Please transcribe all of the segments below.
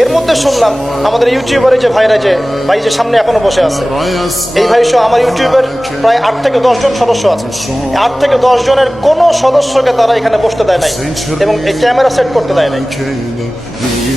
এর মধ্যে শুনলাম আমাদের ইউটিউবারে যে ভাইরা যে, ভাই যে সামনে এখনও বসে আছে, এই ভাই সহ আমার ইউটিউবের প্রায় আট থেকে দশ জন সদস্য আছে। আট থেকে দশ জনের কোনো সদস্যকে তারা এখানে বসতে দেয় নাই এবং এই ক্যামেরা সেট করতে দেয় নাই।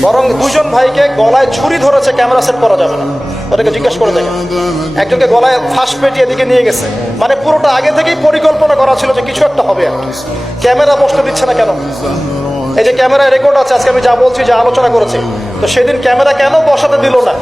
বরং দুজন ভাইকে গলায় ছুরি ধরেছে ক্যামেরা সেট করা যাবে না। ওদেরকে জিজ্ঞেস করে দেখেন। একজনকে গলায় ফাঁস পেটিয়ে এদিকে নিয়ে গেছে। মানে পুরোটা আগে থেকেই পরিকল্পনা করা ছিল যে কিছু একটা হবে ক্যামেরা বসতে দিচ্ছে না কেন? এই যে ক্যামেরায় রেকর্ড আছে, আজকে আমি যা বলছি, যে আলোচনা করেছি তো সেদিন ক্যামেরা কেন বসাতে দিল না?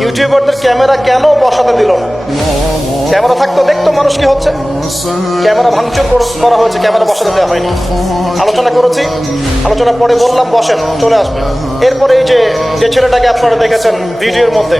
ইউটিউবারদের ক্যামেরা কেন বসাতে দিল না? ক্যামেরা থাকতো, দেখতো মানুষ কি হচ্ছে। ক্যামেরা ভাঙচুর কর- হয়েছে, ক্যামেরা বসাতে দেওয়া হয়নি। আলোচনা করেছি আলোচনা পরে বললাম, বসেন, চলে আসবেন। এরপরে এই যে যে ছেলেটাকে আপনারা দেখেছেন ভিডিওর মধ্যে,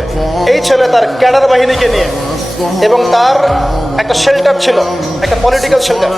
এই ছেলে তার ক্যাডার বাহিনীকে নিয়ে এবং তার একটা শেল্টার ছিল, একটা পলিটিক্যাল শেল্টার।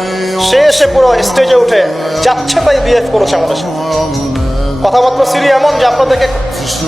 সে এসে পুরো স্টেজে উঠে যাচ্ছে তাই বিহেভ করেছে আমাদের সাথে কথাবার্তা সিরি এমন যে আপনাদেরকে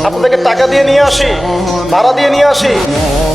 আপনাদেরকে টাকা দিয়ে নিয়ে আসি ভাড়া দিয়ে নিয়ে আসি।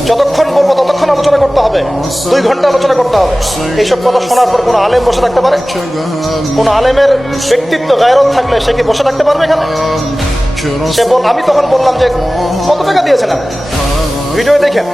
যতক্ষণ বলব ততক্ষণ আলোচনা করতে হবে। দুই ঘণ্টা আলোচনা করতে হবে। এইসব কথা শোনার পর কোনো আলেম বসে থাকতে পারে? কোনো আলেমের ব্যক্তিত্ব গায়রত থাকলে সে কি বসে থাকতে পারবে এখানে? সে বল আমি তখন বললাম যে কত টাকা দিয়েছেন ভিডিও দেখেন।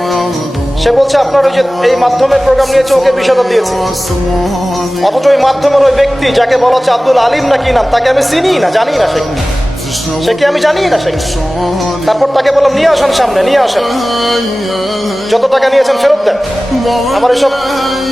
সে বলছে আপনার ওই যে এই মাধ্যমের প্রোগ্রাম নিয়েছে ওকে বিশ হাজার দিয়েছি। অথচ ওই মাধ্যমের ওই ব্যক্তি যাকে বলা হচ্ছে আব্দুল আলিম না কি নাম তাকে আমি চিনি না জানি না সে। সে কি আমি জানি না সে? তারপর তাকে বললাম, নিয়ে আসেন সামনে, নিয়ে আসেন। যত টাকা নিয়েছেন ফেরত দেন। আমার এসব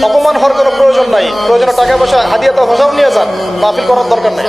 অপমান হওয়ার কোনো প্রয়োজন নাই। প্রয়োজনে টাকা পয়সা, হাদিয়া তো ভাষাও নিয়ে যান। মাহফিল করার দরকার নেই।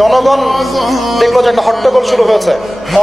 জনগণ দেখল যে একটা হট্টগোল শুরু হয়েছে।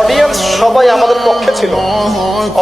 অডিয়েন্স সবাই আমাদের পক্ষে ছিল।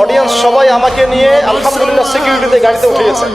অডিয়েন্স সবাই আমাকে নিয়ে আলহামদুলিল্লাহ সিকিউরিটিতে গাড়িতে উঠিয়েছে।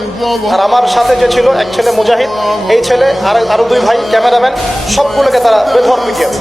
আর আমার সাথে যে ছিল, এক ছেলে মুজাহিদ, এই ছেলে আর আরও দুই ভাই, ক্যামেরাম্যান, সবগুলোকে তারা বেধর পিটিয়েছে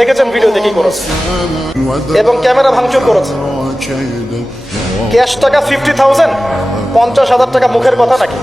দেখেছেন ভিডিওতে কি করেছে এবং ক্যামেরা ভাঙচুর করেছে। ক্যাশ টাকা ফিফটি থাউজেন্ড পঞ্চাশ হাজার টাকা মুখের কথা নাকি?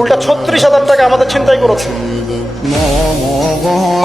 উল্টা ছত্রিশ হাজার টাকা আমাদের করেছে।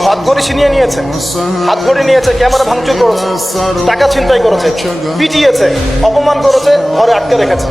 হাত ঘড়ি ছিনিয়ে নিয়েছে, হাত ঘড়ি নিয়েছে, ক্যামেরা ভাঙচুর করেছে, টাকা ছিনতাই করেছে, পিটিয়েছে, অপমান করেছে, ঘরে আটকে রেখেছে।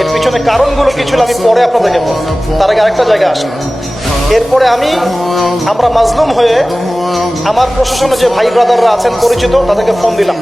এর পিছনে কারণগুলো কি ছিল আমি পরে আপনাদেরকে বলব। তার আগে আরেকটা জায়গা আসে। এরপরে আমি, আমরা মাজলুম হয়ে আমার প্রশাসনে যে ভাই ব্রাদাররা আছেন পরিচিত, তাদেরকে ফোন দিলাম।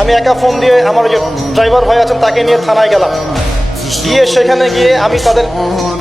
আমি একা ফোন দিয়ে আমার যে ড্রাইভার ভাই আছেন, তাকে নিয়ে থানায় গেলাম। গিয়ে সেখানে গিয়ে আমি তাদের,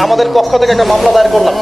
আমাদের পক্ষ থেকে একটা মামলা দায়ের করলাম।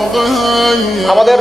আমাদের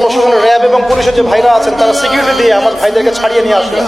প্রশাসনের র্যাব এবং পুলিশের যে ভাইরা আছেন, তারা সিকিউরিটি দিয়ে আমার ভাইদেরকে ছাড়িয়ে নিয়ে আসলো।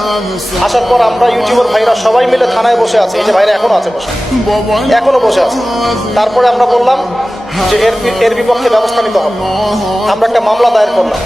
আসার পর আমরা ইউটিউবের ভাইরা সবাই মিলে থানায় বসে আছি। এই যে ভাইরা এখনও আছে বসে। এখনও বসে আছে। তারপরে আমরা বললাম যে এর এর বিপক্ষে ব্যবস্থা নিতে হবে। আমরা একটা মামলা দায়ের করলাম।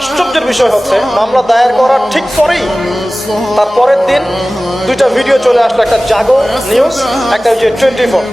আশ্চর্যের বিষয় হচ্ছে, মামলা দায়ের করার ঠিক পরেই তার পরের দিন দুইটা ভিডিও চলে আসলো, একটা জাগো নিউজ একটা যে টোয়েন্টি ফোর।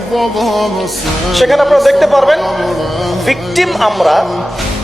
সেখানে আপনারা দেখতে পারবেন ভিকটিম আমরা,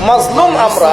মাজলুম আমরা,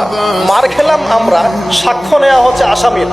মার খেলাম আমরা, সাক্ষ্য নেওয়া হচ্ছে আসামির।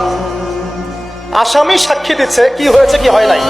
আসামি সাক্ষী দিচ্ছে কি হয়েছে, কি হয় নাই।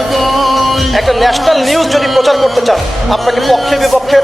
একটা ন্যাশনাল নিউজ যদি প্রচার করতে চান, আপনাকে পক্ষে বিপক্ষের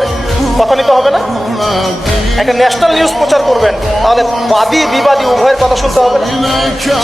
কথা নিতে হবে না? একটা ন্যাশনাল নিউজ প্রচার করবেন। তাহলে বাদী, বিবাদী উভয়ের কথা শুনতে হবে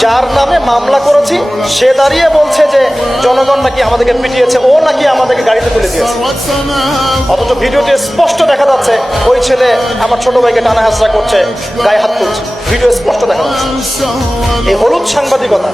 যার নামে মামলা করেছি, সে দাঁড়িয়ে বলছে যে জনগণ নাকি আমাদেরকে পিটিয়েছে, ও নাকি আমাদেরকে গাড়িতে তুলে দিয়েছে। অথচ ভিডিওতে স্পষ্ট দেখা যাচ্ছে, ওই ছেলে আমার ছোট ভাইকে টানা হাসরা করছে, গায়ে হাত তুলছে। ভিডিও স্পষ্ট দেখা যাচ্ছে। এই হলুদ সাংবাদিকতা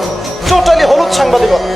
টোটালি হলুদ সাংবাদিকতা।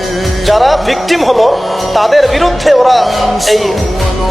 যারা ভিকটিম হলো, তাদের বিরুদ্ধে ওরা এই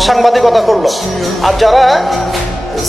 সাংবাদিকতা করল। আর যারা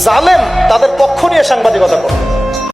জালেম, তাদের পক্ষ নিয়ে সাংবাদিকতা করল।